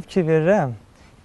Fikir verirəm.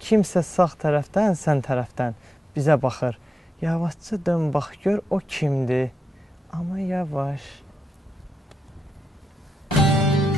Kimsə sağ tərəfdən, sən tərəfdən bizə baxır. Yavaşca dön bax gör o kimdir. Amma yavaş.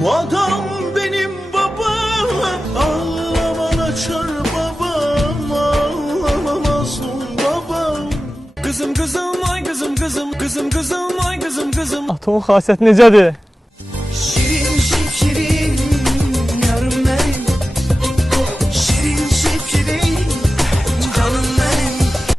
Bu adam benim babam Ağlaman açar babam Ağlamazsın babam Kızım kızım ay kızım kızım Kızım kızım ay kızım kızım Atomun xasiyyəti necədir?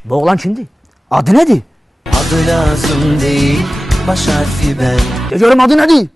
Bu oğlan kimdir? Adı nədir? Adı lazım değil, baş harfi ben. De görüm adı nədir?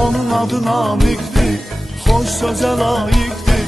Onun adı Namik'dir, hoş söze layıktır.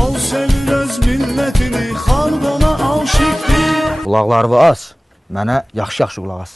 Ol sevir öz millətini, xarbana aşiqdir. Qulaqlarını az, mənə yaxşı-yaxşı qulaq az.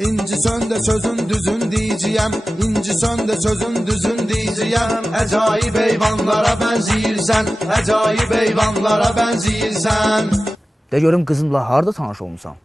İnci söndə sözün düzün deyiciyəm İnci söndə sözün düzün deyiciyəm Əcaib heyvanlara bənziyirsən Əcaib heyvanlara bənziyirsən De görüm qızımla harda tanış olmusan?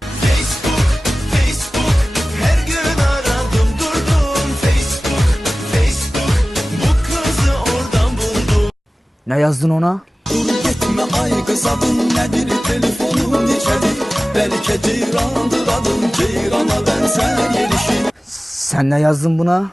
Ne yazdın ona? Dur gitme ay kız adın nedir telefonum dikedi Belki cirandır adım cirana benzer gelişim Sen ne yazdın buna?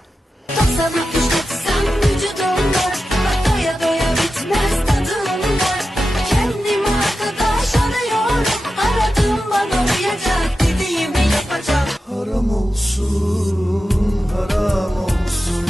93 olsun, haram olsun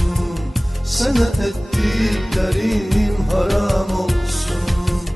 Sana ettiklerin haram olsun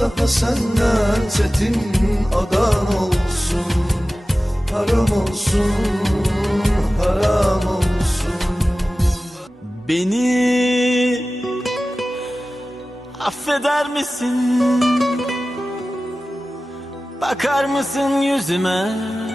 Daha senden çetin adam olsun Haram olsun, haram olsun Beni affeder misin? Bakar mısın yüzüme?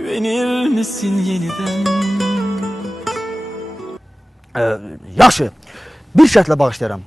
Güvenir misin yeniden? Ee, yaxşı. Bir şərtlə bağışlayıram.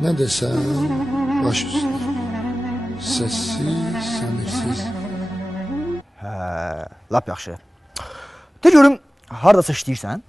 Ne desem baş üstüne. Sessiz, səmirsiz. Hə, lap yaxşı. De görüm hardasa işləyirsən?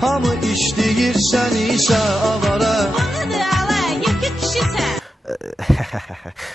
Hamı işləyirsən isə avara? Hadi ala yekü kişi sen.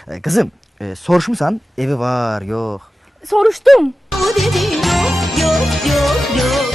Ee, Qızım, e, soruşmusan evi var, yox. Soruştum. O dedi yok yok yok yok.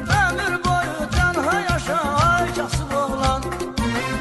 Ömür boyu canha yaşa ay kasıb oğlan.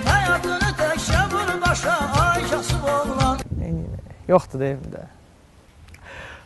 Hayatını təkcə vur başa ay kasıb oğlan. Yoxdur da evdə.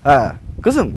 Hə, qızım,